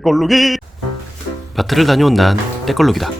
때꼴루기 마트를 다녀온 난 때걸룩이다.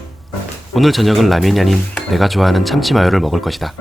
오늘 저녁은 라면이 아닌 내가 좋아하는 참치 마요를 먹을 것이다.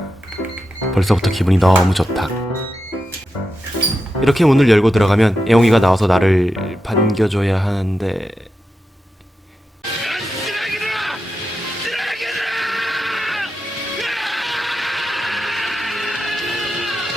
벌써부터 기분이 너무 좋다. 이렇게 문을 열고 들어가면 애용이가 나와서 나를 반겨줘야 하는데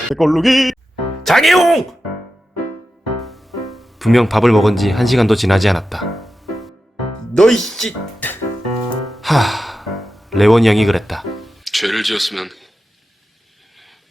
때꼴루기 장애용! 분명 밥을 먹은 지 한 시간도 지나지 않았다. 너이 씨 하, 레원이 형이 그랬다. 죄를 지었으면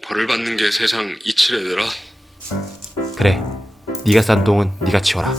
벌을 받는 게 세상 이치래더라. 그래, 네가 싼 똥은 네가 치워라.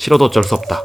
싫어도 어쩔 수 없다.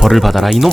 벌을 받아라 이놈!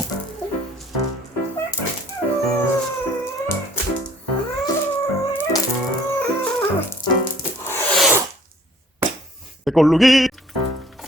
때꼴루기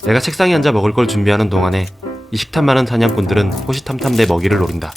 내가 책상에 앉아 먹을 걸 준비하는 동안에 이 식탐 많은 사냥꾼들은 호시탐탐 내 먹이를 노린다.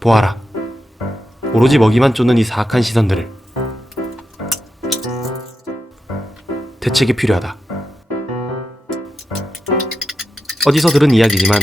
보아라. 오로지 먹이만 쫓는 이 사악한 시선들을. 대책이 필요하다. 어디서 들은 이야기지만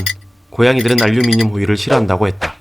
고양이들은 알루미늄 호일을 싫어한다고 했다.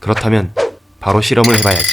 그렇다면 바로 실험을 해봐야지.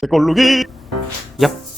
때꼴루기 얍.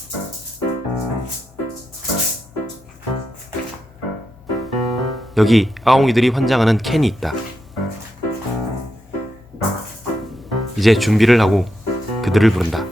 여기 아옹이들이 환장하는 캔이 있다. 이제 준비를 하고 그들을 부른다.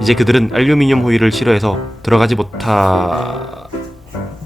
이제 그들은 알루미늄 호일을 싫어해서 들어가지 못하...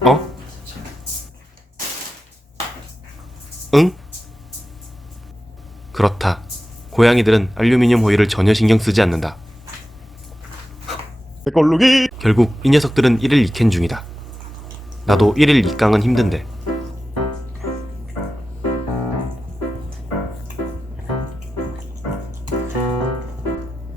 어? 응? 그렇다. 고양이들은 알루미늄 호일을 전혀 신경 쓰지 않는다. 때꼴루기 결국 이 녀석들은 1일 2캔 중이다. 나도 1일 2강은 힘든데.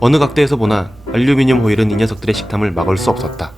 어느 각도에서 보나 알루미늄 호일은 이 녀석들의 식탐을 막을 수 없었다.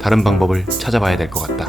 다른 방법을 찾아봐야 될 것 같다.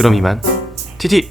그럼 이만. 티티